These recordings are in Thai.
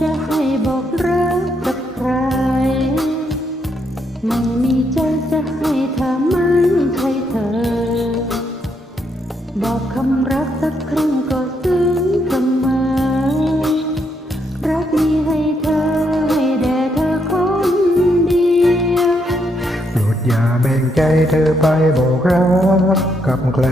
จะให้บอกรักกับใคร ไม่มีใจจะให้ถามไม่ใครเธอ บอกคำรักสัก ใจเธอไปบอกรักกับใคร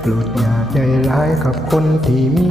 โปรดอย่าใจร้ายกับคนที่มี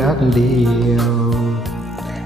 รักเดียว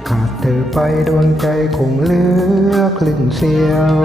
ขาดเธอไปดวงใจคงเลือครึ่งเสียว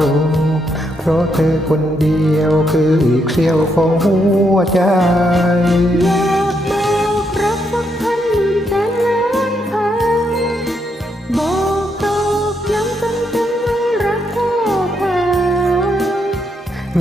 เพราะเธอคนเดียวคืออีกเสียวของหัวใจ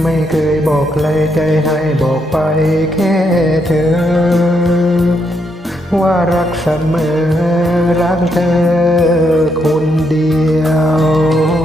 ไม่เคยบอกใครใจให้บอกไปแค่เธอ ว่ารักเสมอรักเธอคนเดียว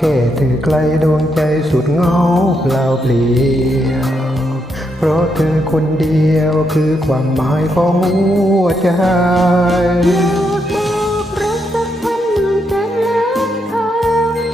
แค่เธอไกลดวงใจสุดเหงาเปล่าเปลี่ยว เพราะเธอคนเดียวคือความหมายของหัวใจบอกรักสักพันหมื่นแสนล้านค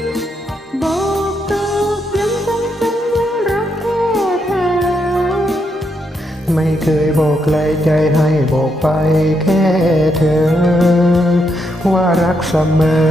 ำบอกตอกย้ำซ้ำๆว่ารักแค่เธอไม่เคยบอกใครใจให้บอกไปแค่เธอ ว่ารักเสมอ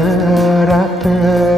รักเธอ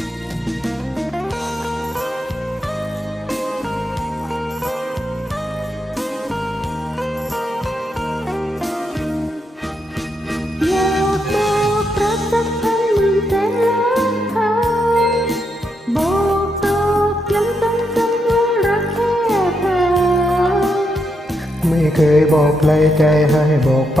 เคยบอกใครใจให้บอกไป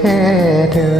แค่เธอ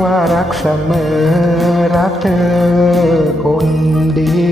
ว่ารักเสมอรักเธอคนเดียว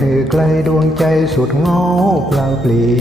เธอใกล้ดวงใจสุดเหงาเปล่าเปลี่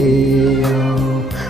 ยว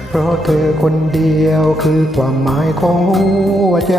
เพราะเธอคนเดียวคือความหมายของหัวใจ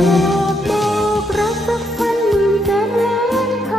อยากบอกรักสักพันหมื่นแสนล้านค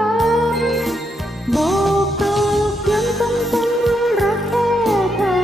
ำบอกตอกย้ำซ้ำๆว่ารักแค่เธอ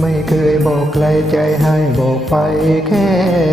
ไม่เคยบอกใครใจให้บอกไปแค่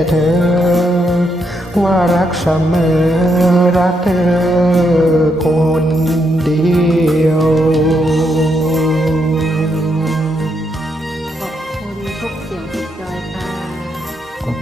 เธอ ว่ารักเสมอรักเธอ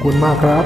คุณมากครับ